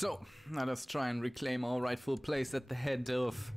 So, let us try and reclaim our rightful place at the head of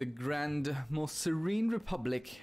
the grand, most serene republic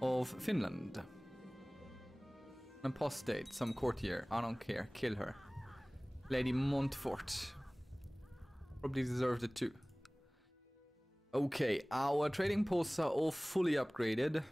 of Finland. An apostate, some courtier, I don't care, kill her. Lady Montfort. Probably deserved it too. Okay, our trading posts are all fully upgraded.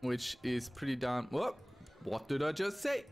Which is pretty damn... Whoa! What did I just say?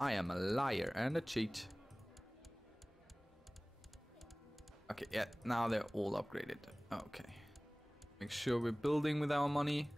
I am a liar and a cheat. Okay, yeah, now they're all upgraded. Okay. Make sure we're building with our money,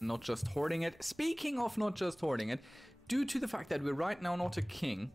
not just hoarding it. Speaking of not just hoarding it, due to the fact that we're right now not a king,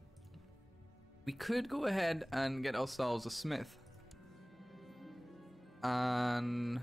we could go ahead and get ourselves a smith. And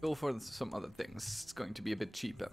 go for some other things. It's going to be a bit cheaper.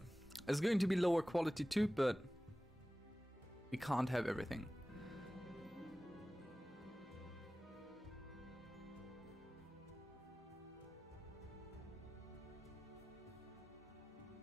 It's going to be lower quality too, but we can't have everything.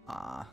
Ah,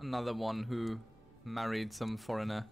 another one who married some foreigner.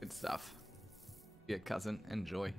Good stuff. Dear cousin, enjoy.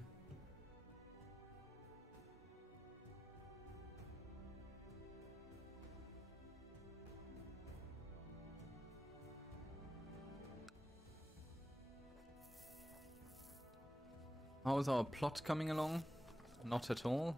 How is our plot coming along? Not at all.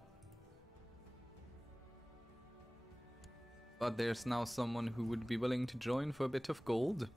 But there's now someone who would be willing to join for a bit of gold.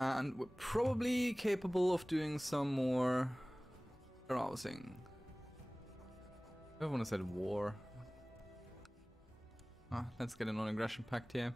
And we're probably capable of doing some more carousing. Everyone said war. Ah, let's get a non-aggression pact here.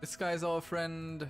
This guy's our friend.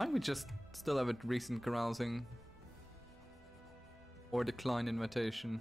Don't we just still have a recent carousing? Or decline invitation.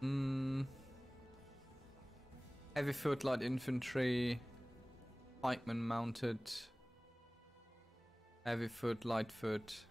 Hmm. Heavy foot, light infantry, pikeman mounted, heavy foot, light foot.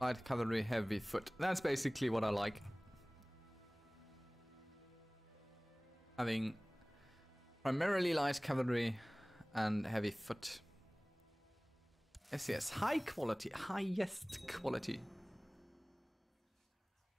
Light cavalry, heavy foot. That's basically what I like. Having primarily light cavalry and heavy foot. Yes, yes, high quality, highest quality.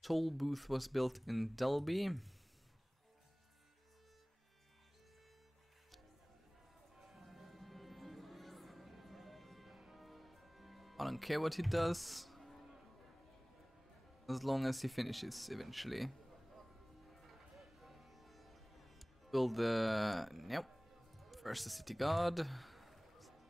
Toll booth was built in Delby. I don't care what he does. As long as he finishes eventually. Build the... Nope. First the city guard.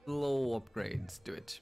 Slow upgrades, do it.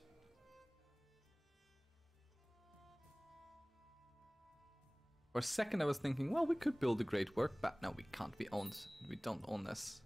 For a second I was thinking, well, we could build a great work, but no, we can't. We own, we don't own this.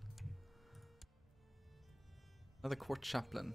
Another court chaplain.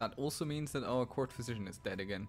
That also means that our court physician is dead again.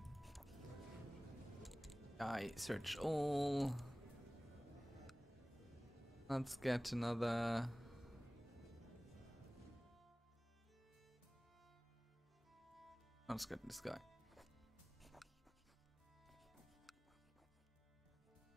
I search all. Let's get another. Let's get this guy.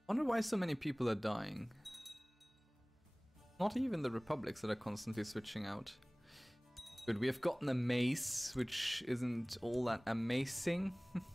Wonder why so many people are dying. Not even the republics that are constantly switching out. Good, we have gotten a mace, which isn't all that amazing.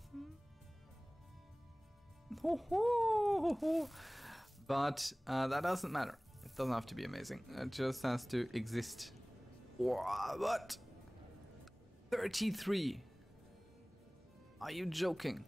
but uh, that doesn't matter. It doesn't have to be amazing. It just has to exist. What? 33. Are you joking?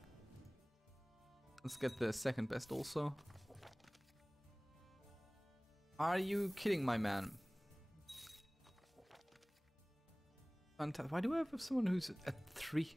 Let's get the second best also. Are you kidding, my man? Fantastic. Why do I have someone who's at 3?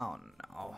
Oh no.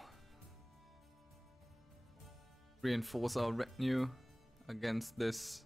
Reinforce our retinue against this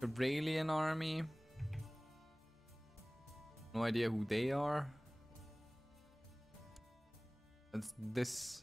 Cabralian army. No idea who they are. That's this.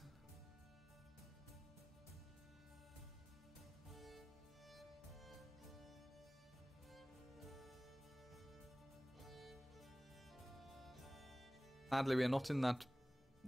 Sadly, we are not in that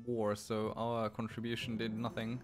war, so our contribution did nothing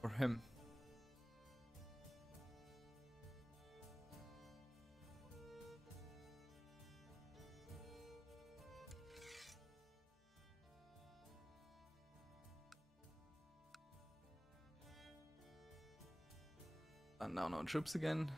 for him. And now no troops again.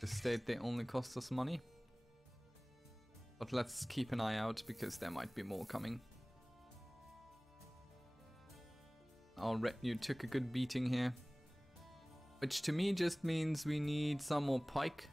The state they only cost us money. But let's keep an eye out because there might be more coming. Our retinue took a good beating here. Which to me just means we need some more pike.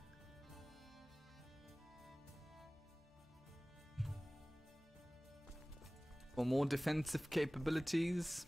For more defensive capabilities.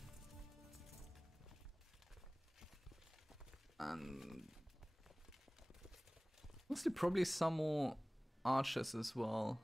And mostly probably some more archers as well.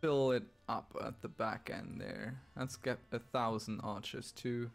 Fill it up at the back end there. Let's get a thousand archers too.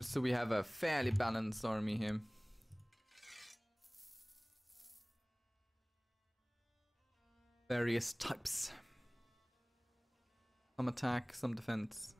So we have a fairly balanced army here. Various types. Some attack, some defense.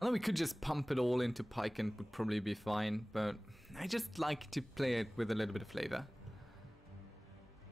I know we could just pump it all into Pike and would probably be fine, but I just like to play it with a little bit of flavor.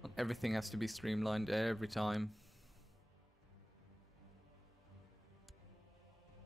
Not everything has to be streamlined every time.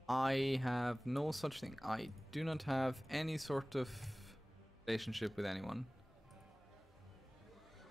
I have no such thing. I do not have any sort of relationship with anyone.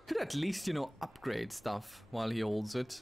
Could at least, you know, upgrade stuff while he holds it.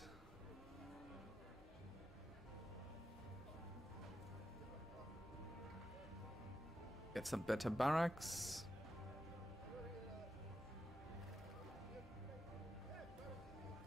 Get some better barracks.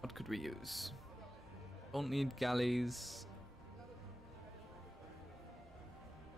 What could we use? Don't need galleys.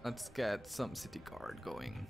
Let's get some city guard going.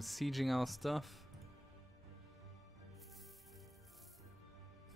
Sieging our stuff.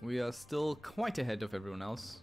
We are still quite ahead of everyone else.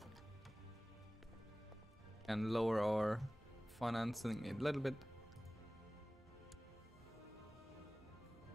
And lower our financing a little bit.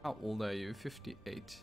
How old are you? 58.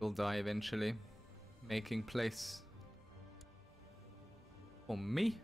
Will die eventually. Making place. For me?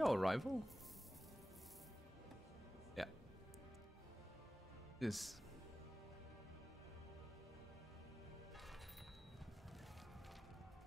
Your rival? Yeah. This.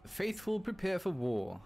The faithful prepare for war.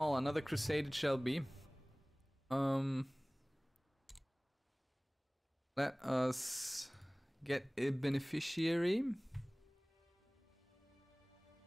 Oh, another crusade it shall be. Um, let us get a beneficiary.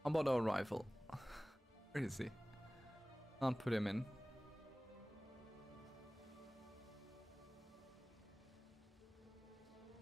How about our rival? Where is he? Put him in.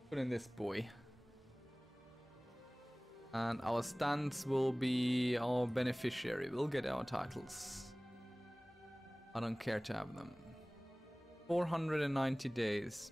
Put in this boy. And our stance will be our beneficiary. We'll get our titles. I don't care to have them. 490 days.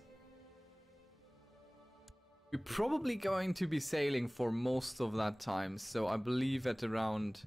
We're probably going to be sailing for most of that time, so I believe at around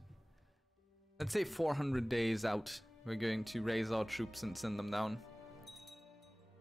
Let's say 400 days out, we're going to raise our troops and send them down.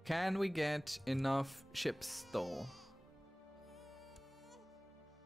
Can we get enough ships though?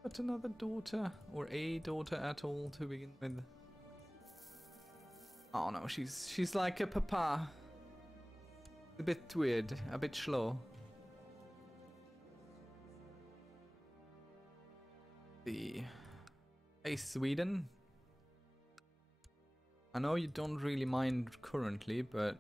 But another daughter, or a daughter at all to begin with. Oh no, she's she's like a papa. A bit weird, a bit slow. The Hey Sweden, I know you don't really mind currently, but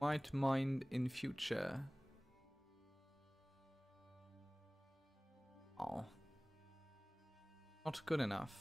might mind in future. Oh. Not good enough.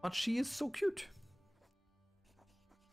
But she is so cute.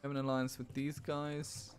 Have an alliance with these guys.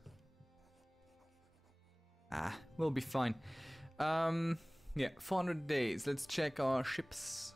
Ah, we'll be fine. Um, yeah, 400 days. Let's check our ships.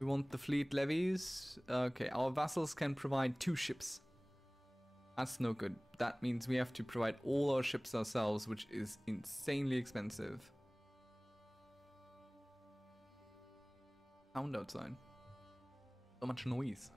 We want the fleet levies. Okay, our vassals can provide two ships. That's no good. That means we have to provide all our ships ourselves, which is insanely expensive. Sound outside. So much noise.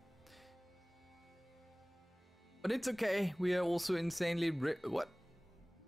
But it's okay. We are also insanely what?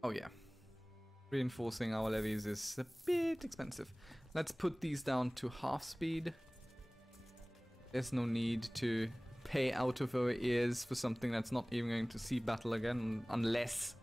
Oh yeah. Reinforcing our levies is a bit expensive. Let's put these down to half speed. There's no need to pay out of our ears for something that's not even going to see battle again unless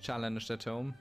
challenged at home.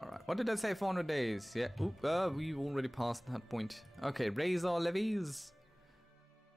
Alright, what did I say? 400 days. Yeah, Oop, uh, we've already passed that point. Okay, raise our levies.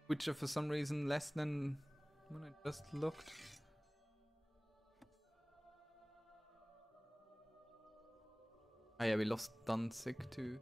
Which are for some reason less than when I just looked. Oh yeah, we lost Danzig too.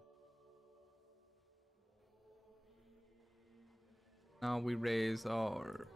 Now we raise our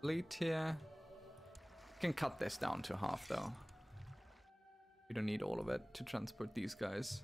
fleet here. Can cut this down to half though. We don't need all of it to transport these guys.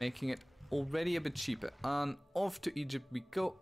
Making it already a bit cheaper. And off to Egypt we go.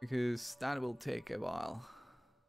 Because that will take a while.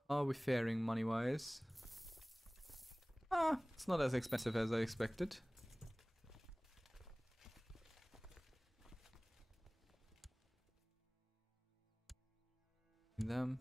Are we faring money-wise? Ah, it's not as expensive as I expected. Them.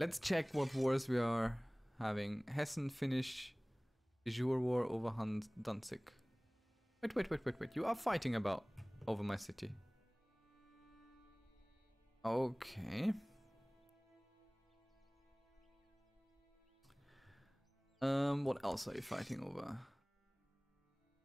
Let's check what wars we are having. Hessen finish the Jure war over Hans Danzig. Wait, wait, wait, wait, wait. You are fighting about over my city. Okay. Um, what else are you fighting over?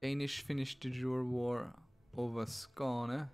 Danish finished the war over Skåne.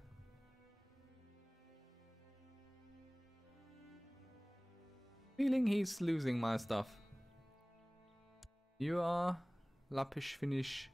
Feeling he's losing my stuff. You are Lappish finish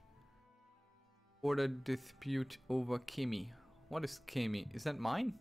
border dispute over Kemi. What is Kemi? Is that mine?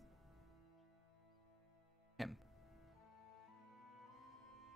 Him.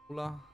Hola.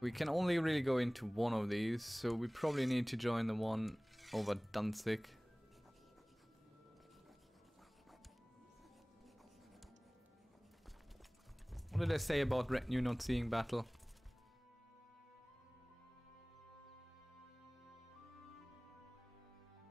We can only really go into one of these, so we probably need to join the one over Danzig. What did I say about retinue not seeing battle?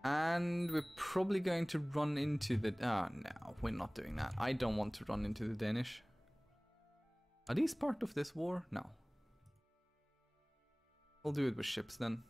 And we're probably going to run into the... Ah, oh, no, we're not doing that. I don't want to run into the Danish. Are these part of this war? No. We'll do it with ships then.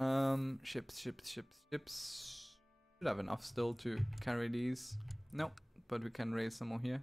Um, ships, ships, ships, ships. Should have enough still to carry these. Nope, but we can raise some more here.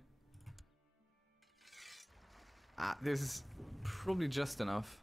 Ah, this is probably just enough.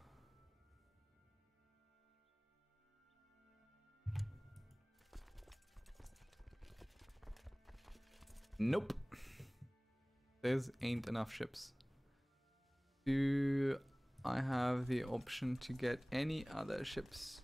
Nope. There's ain't enough ships. Do I have the option to get any other ships?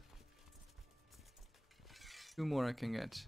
Two more I can get.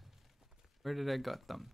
Where did I got them?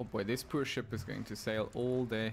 Oh boy, this poor ship is going to sail all day.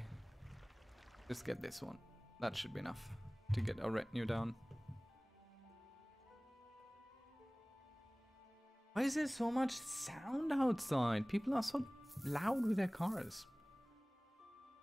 Just get this one. That should be enough to get our retinue down. Why is there so much sound outside? People are so loud with their cars.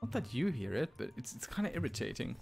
Not that you hear it, but it's, it's kind of irritating.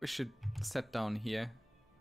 We should set down here,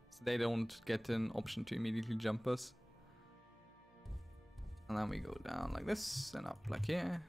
so they don't get an option to immediately jump us. And then we go down like this and up like here.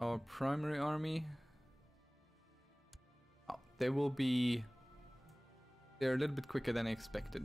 Our primary army. Uh, oh, there will be They're a little bit quicker than I expected.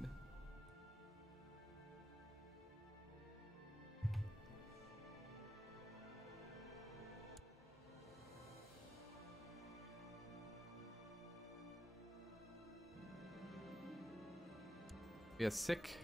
We are sick.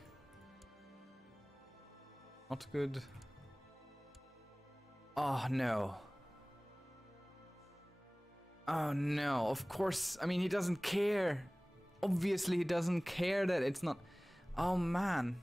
Not good. Oh no. Oh no, of course. I mean, he doesn't care. Obviously, he doesn't care that it's not. Oh man.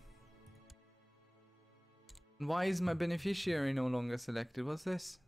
Why is my beneficiary no longer selected? What's this?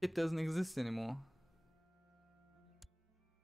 It doesn't exist anymore.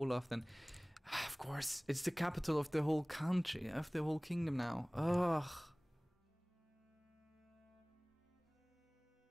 Olaf then. Ah, of course, it's the capital of the whole country, of the whole kingdom now. Ugh.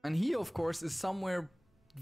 And he, of course, is somewhere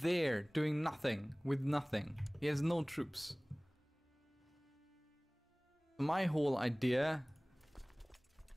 there doing nothing with nothing. He has no troops. My whole idea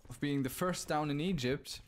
of being the first down in Egypt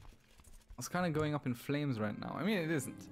is kind of going up in flames right now. I mean, it isn't.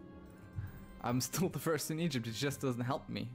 I'm still the first in Egypt, it just doesn't help me.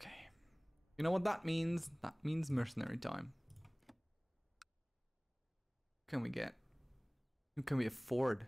Okay. You know what that means? That means mercenary time. Can we get? Who can we afford?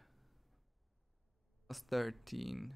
Plus 13.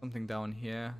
Something down here.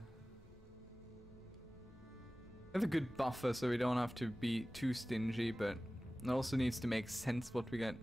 We have a good buffer so we don't have to be too stingy, but it also needs to make sense what we get.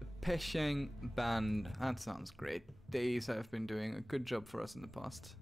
The Pecheneg Band. That sounds great. Days have been doing a good job for us in the past.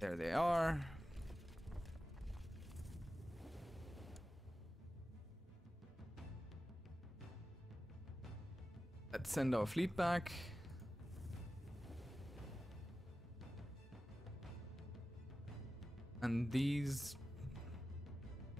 There they are. Let's send our fleet back. And these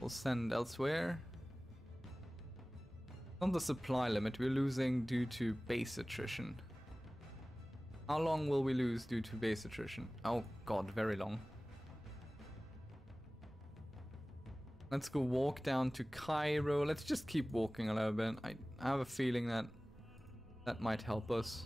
we'll send elsewhere. On the supply limit, we're losing due to base attrition. How long will we lose due to base attrition? Oh god, very long. Let's go walk down to Cairo. Let's just keep walking a little bit. I have a feeling that that might help us.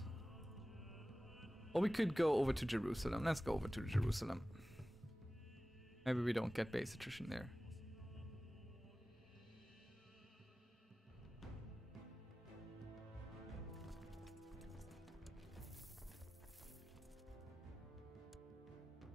Or we could go over to Jerusalem. Let's go over to Jerusalem. Maybe we don't get base attrition there.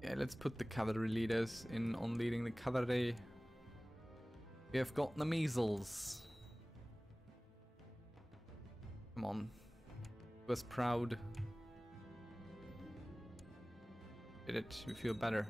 Yeah, let's put the cavalry leaders in on leading the cavalry. We have got the measles. Come on, was proud. Did it? We feel better.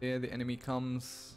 There the enemy comes.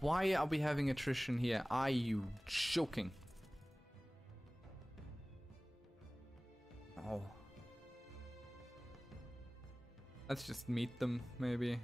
Why are we having attrition here? Are you joking? Oh. Let's just meet them, maybe.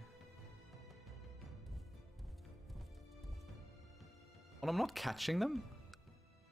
Well, I'm not catching them.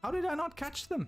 How did I not catch them?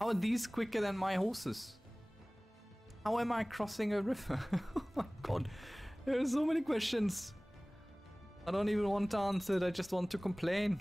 How are these quicker than my horses? How am I crossing a river? oh my god. There are so many questions. I don't even want to answer, I just want to complain.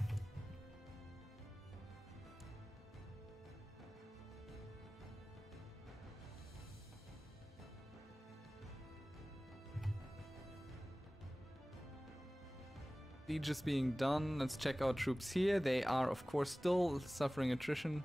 Is being done. Let's check our troops here. They are, of course, still suffering attrition.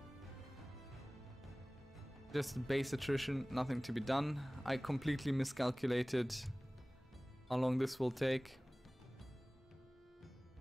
Just base attrition, nothing to be done. I completely miscalculated how long this will take.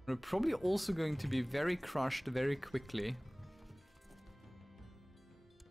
We're probably also going to be very crushed very quickly.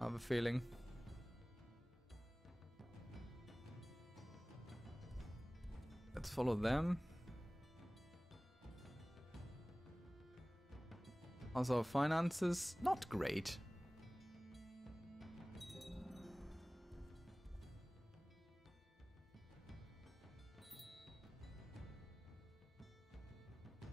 I have a feeling. Let's follow them. Our finances? Not great.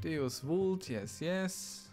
Deus Vult, yes, yes.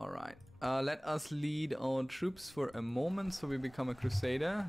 Alright, uh, let us lead our troops for a moment so we become a crusader.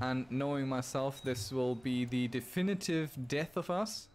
And knowing myself, this will be the definitive death of us.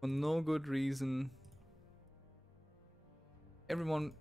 For no good reason. Everyone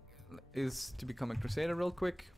is to become a crusader real quick.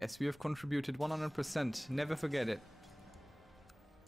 Yes, we have contributed 100%. Never forget it.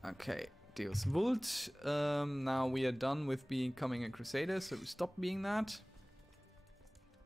Okay, Deus Vult. Um, now we are done with becoming a crusader, so we stop being that.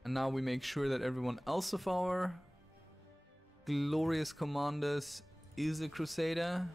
And now we make sure that everyone else of our glorious commanders is a crusader.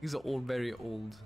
These are all very old.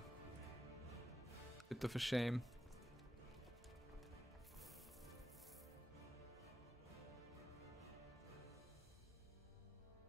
Bit of a shame.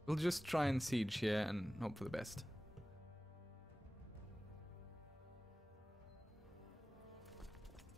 We'll just try and siege here and hope for the best.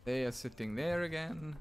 They are sitting there again.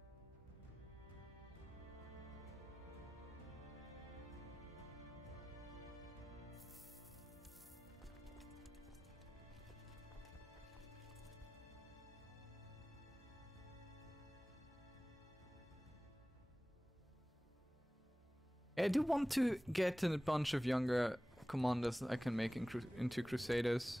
I do want to get a bunch of younger commanders that I can make in cru into Crusaders.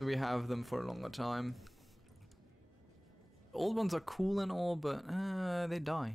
We have them for a longer time. Old ones are cool and all, but uh, they die.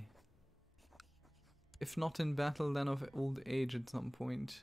If not in battle, then of old age at some point.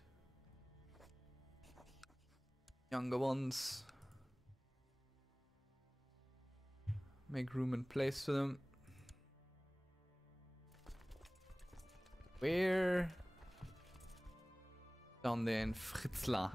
Younger ones. Make room and place for them. Where? Down there in Fritzlar.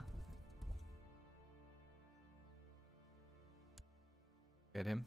Get him.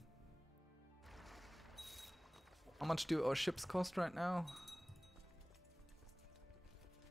How much do our ships cost right now?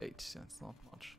Eight, that's not much.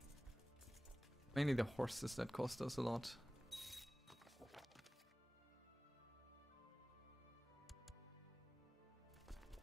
Mainly the horses that cost us a lot.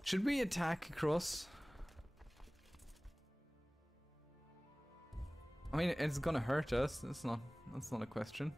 Should we attack across? I mean, it's gonna hurt us. That's not. That's not a question.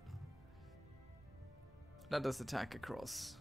Let us attack across.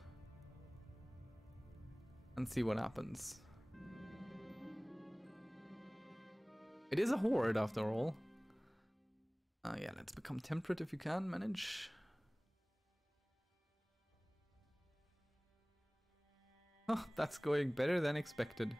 And see what happens. It is a horde after all. Uh, yeah, let's become temperate if you can manage. Oh, that's going better than expected.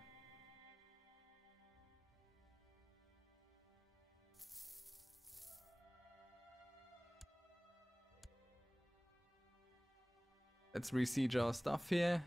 Let's resiege our stuff here.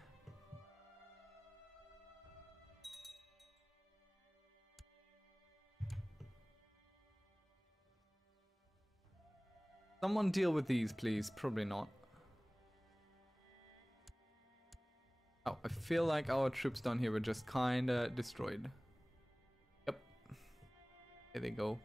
Someone deal with these, please. Probably not. Oh, I feel like our troops down here were just kinda destroyed. Yep. Here they go.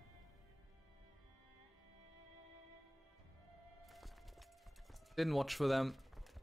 Didn't watch for them.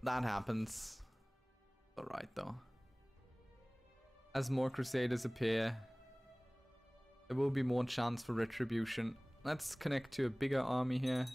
That happens. Alright though. As more crusaders appear, there will be more chance for retribution. Let's connect to a bigger army here.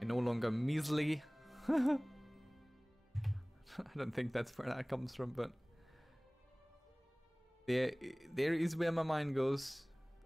You're no longer measly. I don't think that's where that comes from, but there, there is where my mind goes.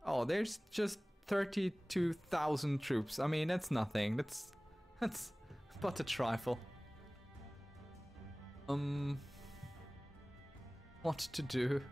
Oh, there's just 32,000 troops. I mean, that's nothing. That's, that's, but a trifle. Um... What to do?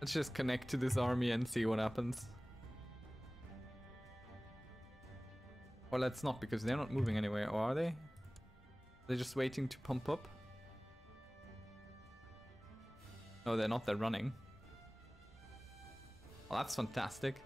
Let's just connect to this army and see what happens. Or let's not, because they're not moving anywhere, or are they? They're just waiting to pump up? No, they're not, they're running. Well, that's fantastic.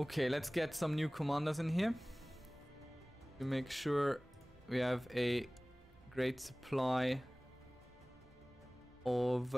Okay, let's get some new commanders in here. To make sure we have a great supply of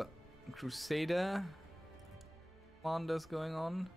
Crusader commanders going on.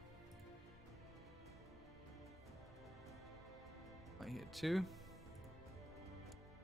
Right here too.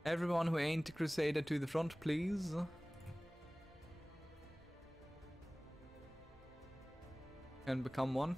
Everyone who ain't a crusader to the front, please. Can become one.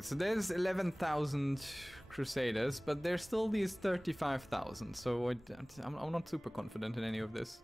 So there's 11,000 Crusaders, but there's still these 35,000, so I, I'm, I'm not super confident in any of this.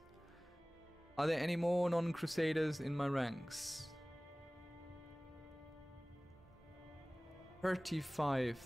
Are there any more non-Crusaders in my ranks? 35.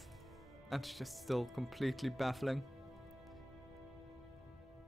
That's just still completely baffling.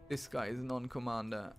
This guy is a non-commander.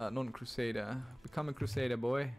Uh, non-crusader. Become a crusader, boy.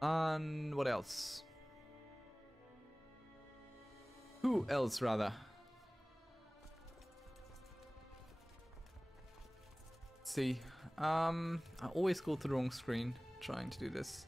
And what else? Who else, rather? Let's see. Um, I always go to the wrong screen trying to do this.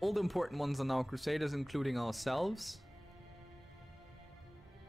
All the important ones are now Crusaders, including ourselves.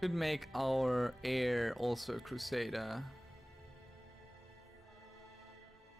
Could make our heir also a Crusader.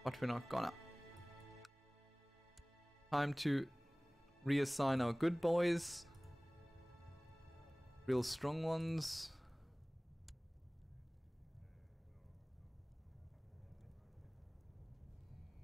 But we're not gonna. Time to reassign our good boys. Real strong ones.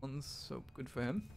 One's so good for him.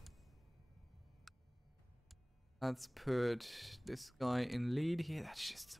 Let's put this guy in lead here. That's just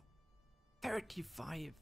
35.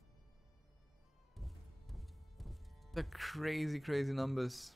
The crazy, crazy numbers.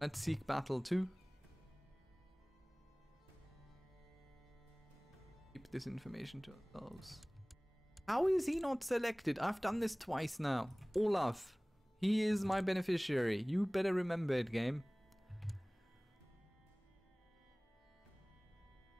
Let's seek battle too. This information to ourselves. How is he not selected? I've done this twice now. Olaf. He is my beneficiary. You better remember it, game.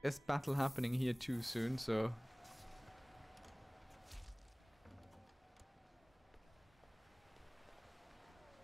There's battle happening here too soon, so...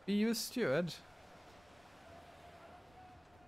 Be you a steward?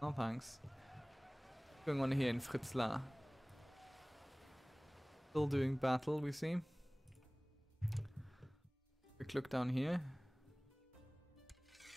No thanks. Going on here in Fritzlar. Still doing battle, we see. Quick look down here.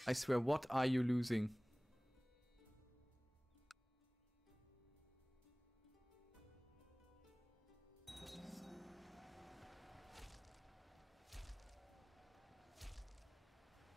I swear, what are you losing?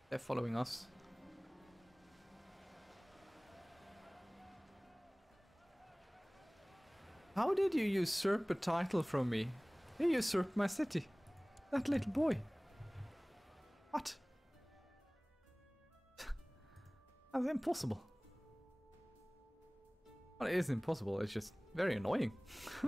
They're following us. How did you usurp a title from me? You usurped my city. That little boy. What? That's impossible. Well, it is impossible, it's just very annoying.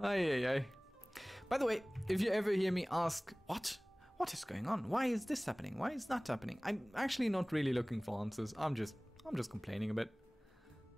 ay, ay, ay. By the way, if you ever hear me ask, what? What is going on? Why is this happening? Why is that happening? I'm actually not really looking for answers. I'm just, I'm just complaining a bit.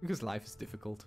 Because life is difficult.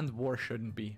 And war shouldn't be.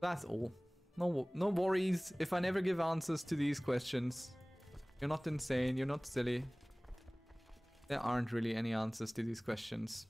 That's all. No, no worries if I never give answers to these questions. You're not insane, you're not silly. There aren't really any answers to these questions.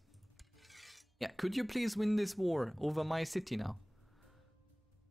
Yeah, could you please win this war over my city now?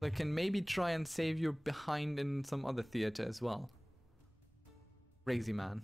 I can maybe try and save you behind in some other theater as well. Crazy man.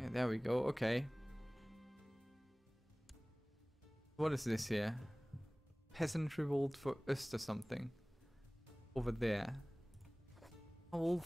Yeah, there we go, okay. What is this here? Peasant revolt for us or something. Over there. I will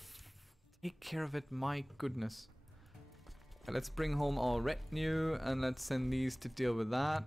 take care of it, my goodness. Okay, let's bring home our retinue and let's send these to deal with that.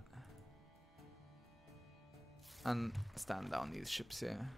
And stand down these ships here.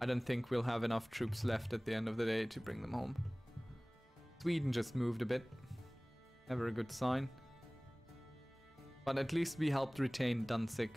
I don't think we'll have enough troops left at the end of the day to bring them home. Sweden just moved a bit. Never a good sign. But at least we helped retain Danzig.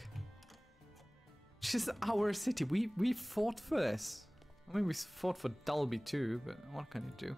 Which is our city. We we fought for this. I mean, we fought for Dalby too, but what can you do?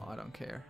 Oh, I don't care.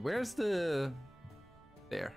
Where's the... There.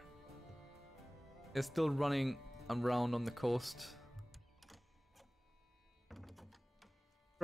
They're still running around on the coast.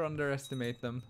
Underestimate them.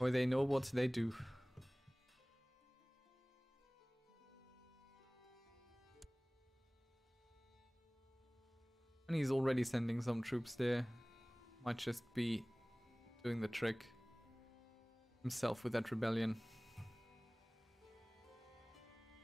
Or they know what they do. And he's already sending some troops there. Might just be doing the trick himself with that rebellion.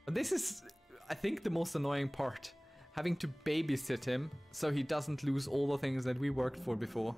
But this is, I think, the most annoying part. Having to babysit him so he doesn't lose all the things that we worked for before.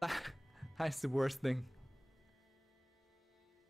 That's the worst thing.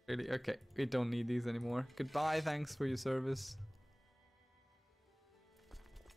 Really? Okay, we don't need these anymore. Goodbye, thanks for your service.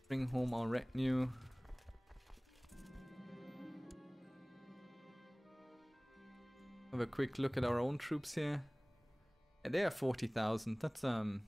Bring home our retinue. Have a quick look at our own troops here. Yeah, they are 40,000. That's um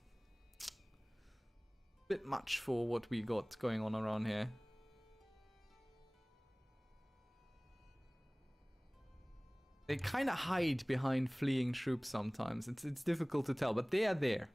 bit much for what we got going on around here. They kind of hide behind fleeing troops sometimes. It's it's difficult to tell, but they are there.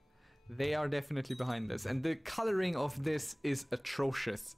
They are definitely behind this. And the coloring of this is atrocious.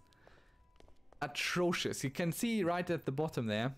Atrocious. You can see right at the bottom there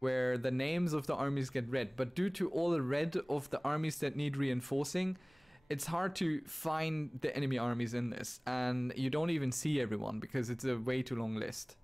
where the names of the armies get red. But due to all the red of the armies that need reinforcing, it's hard to find the enemy armies in this. And you don't even see everyone because it's a way too long list.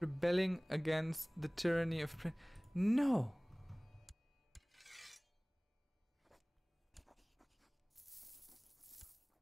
rebelling against the tyranny of no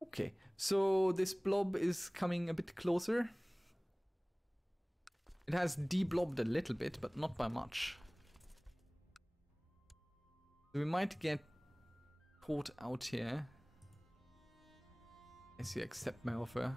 okay so this blob is coming a bit closer it has deblobbed a little bit but not by much so we might get caught out here As you accept my offer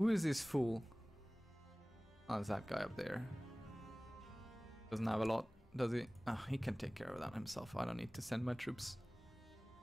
who is this fool? Oh, it's that guy up there. Doesn't have a lot, does he? Oh, he can take care of that himself. I don't need to send my troops.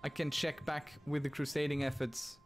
I can check back with the crusading efforts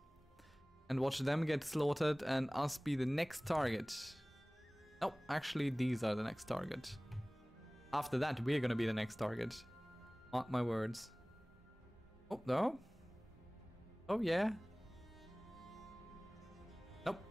and watch them get slaughtered and us be the next target. Oh, actually, these are the next target. After that, we're gonna be the next target. Mark my words. Oh, no. Oh, yeah. Nope.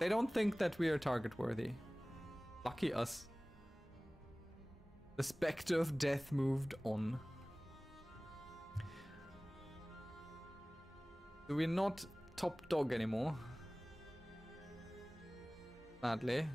They don't think that we are target worthy. Lucky us. The specter of death moved on. So we're not top dog anymore. Sadly.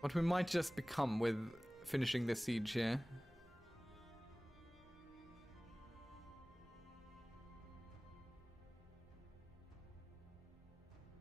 What we might just become with finishing this siege here.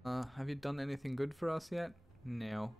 Uh, have you done anything good for us yet? No.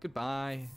Goodbye.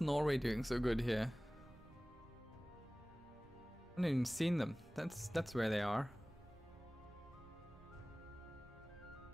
Norway doing so good here? I haven't even seen them. That's that's where they are.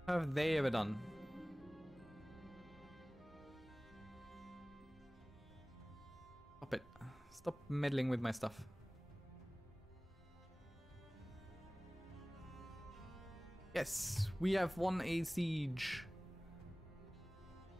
How have they ever done? Stop it. Stop meddling with my stuff. Yes, we have won a siege.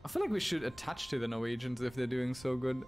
I feel like we should attach to the Norwegians if they're doing so good.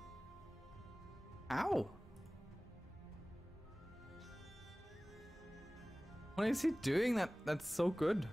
Ow! What is he doing that that's so good?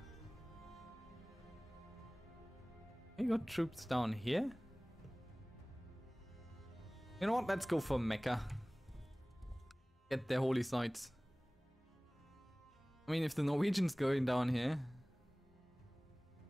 You got troops down here? You know what? Let's go for Mecca. Get their holy sites. I mean, if the Norwegians going down here,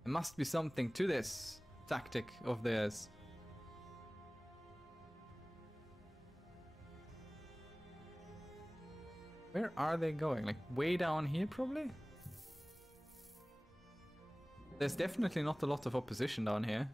there must be something to this tactic of theirs. Where are they going? Like way down here probably? There's definitely not a lot of opposition down here.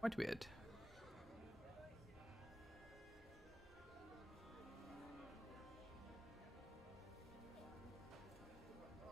Quite weird.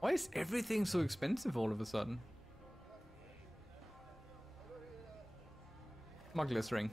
Why is everything so expensive all of a sudden? Smuggler's ring.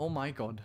Oh my god.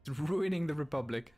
It's ruining the Republic.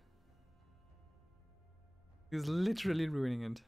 He's literally ruining it.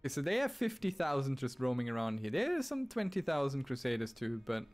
Okay, so they have 50,000 just roaming around here. There's some 20,000 Crusaders too, but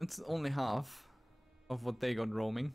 it's only half of what they got roaming.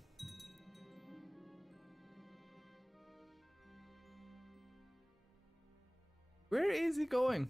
Where is he going?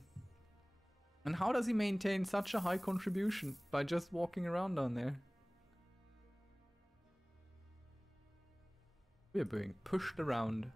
And how does he maintain such a high contribution by just walking around down there? We are being pushed around.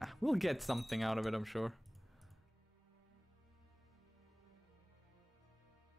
Ah, we'll get something out of it, I'm sure.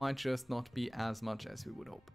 Might just not be as much as we would hope.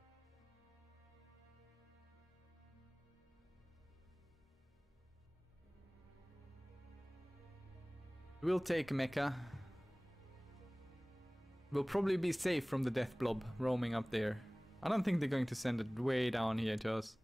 We'll take Mecca. We'll probably be safe from the death blob roaming up there. I don't think they're going to send it way down here to us.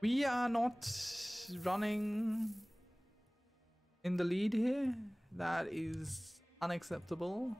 We are not running in the lead here. That is unacceptable.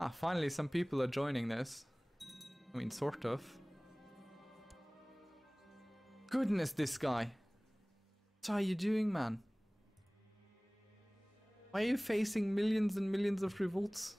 Ah, finally some people are joining this. I mean, sort of. Goodness, this guy. What are you doing, man? Why are you facing millions and millions of revolts?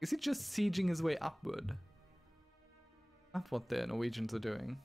Is he just sieging his way upward? That's what the Norwegians are doing.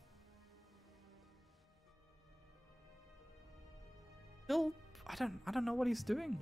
Still, I don't, I don't know what he's doing.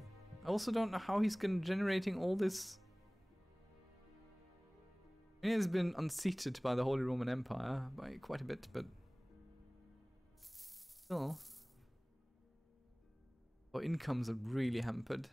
I also don't know how he's generating all this. He has been unseated by the Holy Roman Empire by quite a bit, but still, our incomes are really hampered.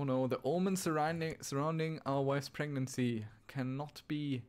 Oh no, the omens surrounding, surrounding our wife's pregnancy cannot be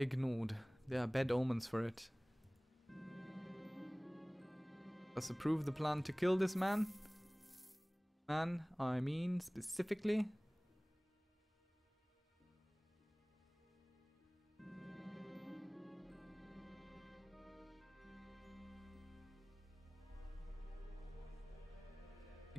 ignored. There are bad omens for it. Does approve the plan to kill this man? Man, I mean specifically.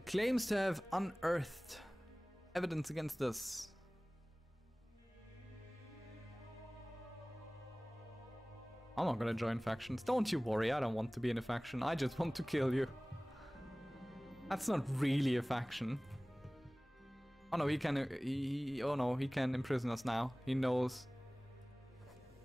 Claims to have unearthed evidence against us. I'm not gonna join factions. Don't you worry, I don't want to be in a faction. I just want to kill you. That's not really a faction. Oh no, he can... Uh, he, oh no, he can imprison us now. He knows.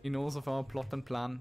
He knows of our plot and plan.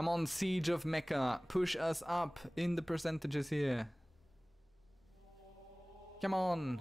Come on, Siege of Mecca. Push us up in the percentages here. Come on.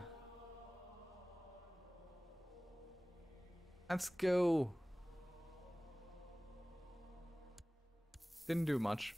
Let's go. Didn't do much.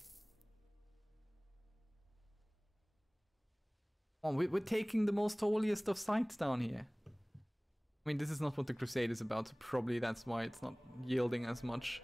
Oh, we're taking the most holiest of sites down here. I mean, this is not what the crusade is about, so probably that's why it's not yielding as much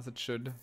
as it should.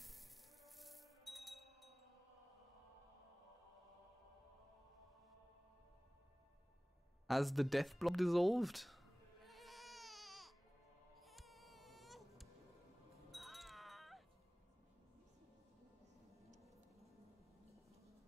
As the death blob dissolved?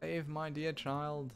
Save my dear child.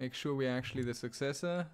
Make sure we're actually the successor.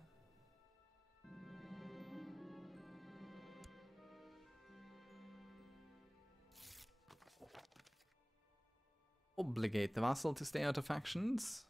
Obligate the vassal to stay out of factions.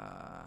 Uh,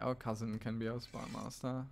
our cousin can be our spy master.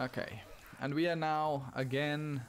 Okay. And we are now, again,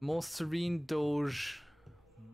more serene Doge.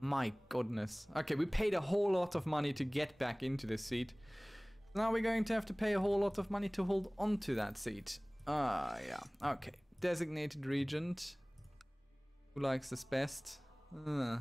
My goodness. Okay, we paid a whole lot of money to get back into this seat. Now we're going to have to pay a whole lot of money to hold on to that seat. Ah, yeah. Okay. Designated regent. Who likes this best? Uh.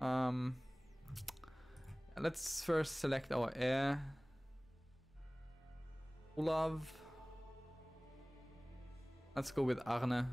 Um, let's first select our heir. Olav. Let's go with Arne.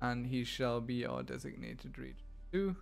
And he shall be our designated too.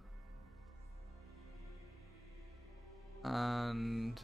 And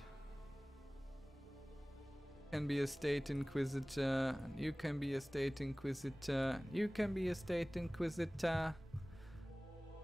can be a state inquisitor, and you can be a state inquisitor, you can be a state inquisitor.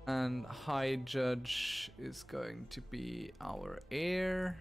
And High Judge is going to be our heir.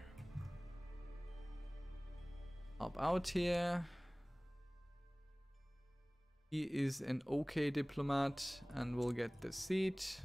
Up out here. He is an okay diplomat and will get the seat.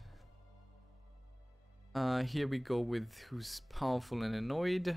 Uh, here we go with who's powerful and annoyed.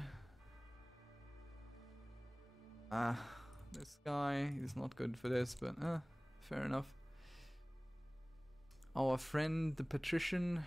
Ah, this guy is not good for this, but uh, fair enough. Our friend, the patrician,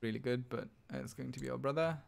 really good, but it's going to be our brother.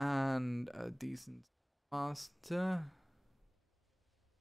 And a decent master.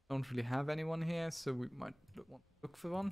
Don't really have anyone here, so we might want to look for one.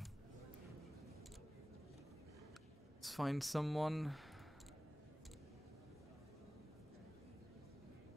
Let's find someone.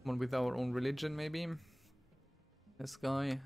Someone with our own religion, maybe. This guy.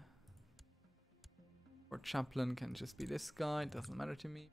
Or chaplain can just be this guy, doesn't matter to me.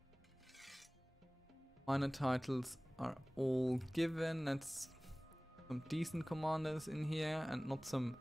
Minor titles are all given. That's some decent commanders in here and not some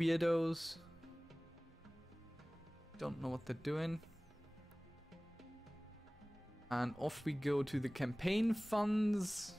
weirdos. Don't know what they're doing. And off we go to the campaign funds.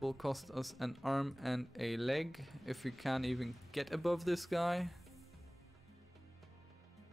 Will cost us an arm and a leg if we can even get above this guy.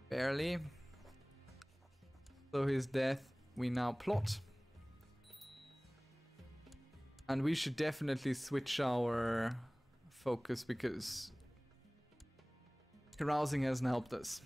Barely. So his death we now plot. And we should definitely switch our focus because carousing hasn't helped us.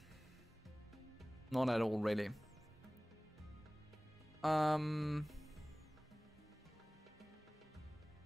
Not at all, really. Um,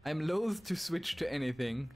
I'm loath to switch to anything.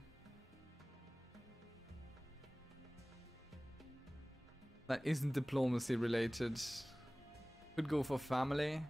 That isn't diplomacy related. Could go for family.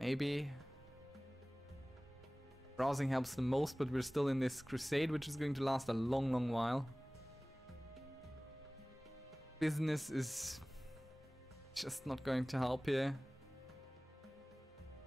Maybe. Browsing helps the most, but we're still in this crusade, which is going to last a long, long while. Business is just not going to help here.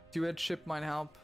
Stewardship might help.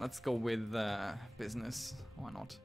let's go with uh, business. Why not?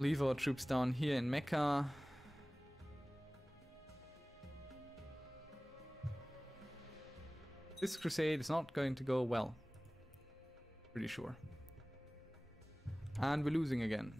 Leave our troops down here in Mecca. This crusade is not going to go well. Pretty sure. And we're losing again.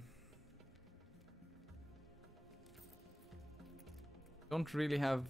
Don't really have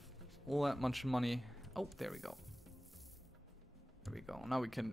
all that much money. Oh, there we go. There we go. Now we can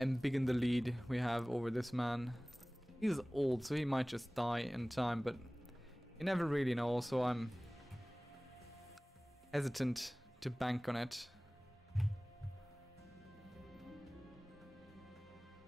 embiggen the lead we have over this man. He's old, so he might just die in time, but you never really know, so I'm hesitant to bank on it.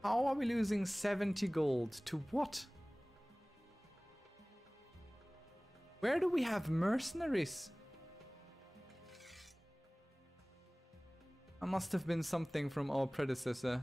How are we losing 70 gold? To what? Where do we have mercenaries? That must have been something from our predecessor.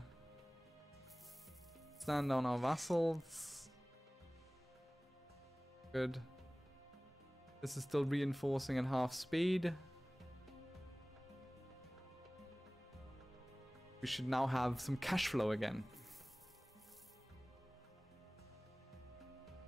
Stand on our vassals. Good. This is still reinforcing at half speed. We should now have some cash flow again.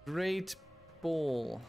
Great ball.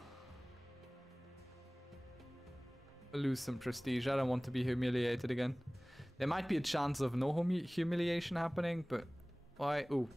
lose some prestige. I don't want to be humiliated again. There might be a chance of no humi humiliation happening, but Why? Ooh.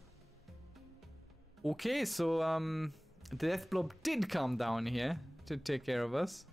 Okay, so um, the death blob did come down here to take care of us.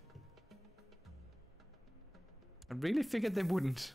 I really figured they wouldn't.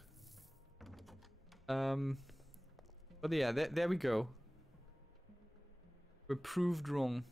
Um, but yeah, there, there we go. We're proved wrong.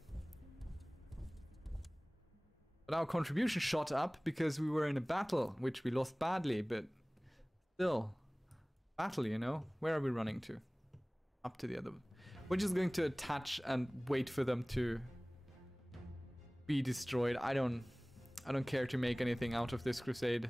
But our contribution shot up because we were in a battle, which we lost badly, but still. Battle, you know? Where are we running to? Up to the other. We're just going to attach and wait for them to be destroyed. I don't I don't care to make anything out of this crusade.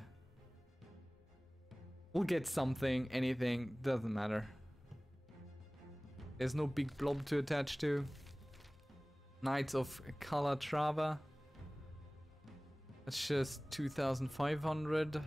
We'll get something, anything, doesn't matter. There's no big blob to attach to. Knights of Calatrava. That's just 2,500.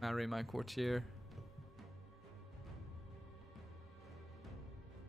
Marry my courtier.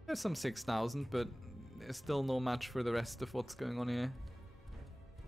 There's some 6,000, but there's still no match for the rest of what's going on here.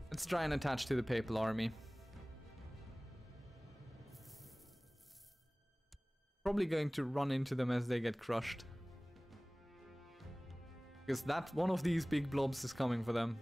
Let's try and attach to the papal army. Probably going to run into them as they get crushed. Because that one of these big blobs is coming for them.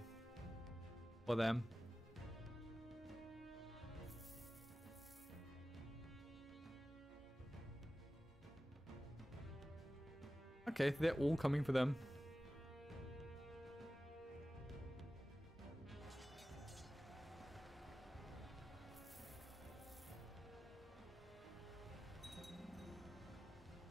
For them. Okay, they're all coming for them.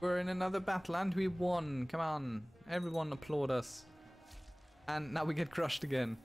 We're in another battle and we won. Come on. Everyone applaud us. And now we get crushed again.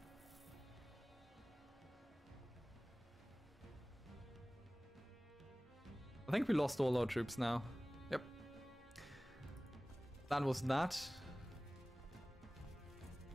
Think we lost all our troops now. Yep. That was that.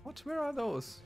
What? Where are those?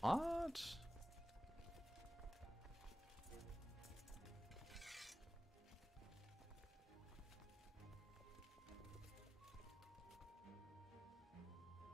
What?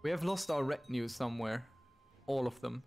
We have lost our retinue somewhere. All of them.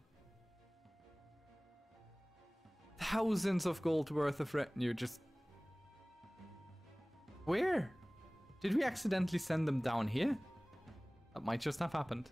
Thousands of gold worth of retinue just... Where? Did we accidentally send them down here? That might just have happened.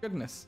Goodness.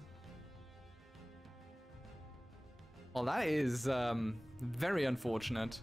Well, that is um, very unfortunate.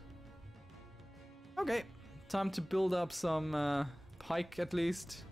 Okay. Time to build up some uh, pike at least.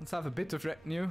Let's have a bit of retinue.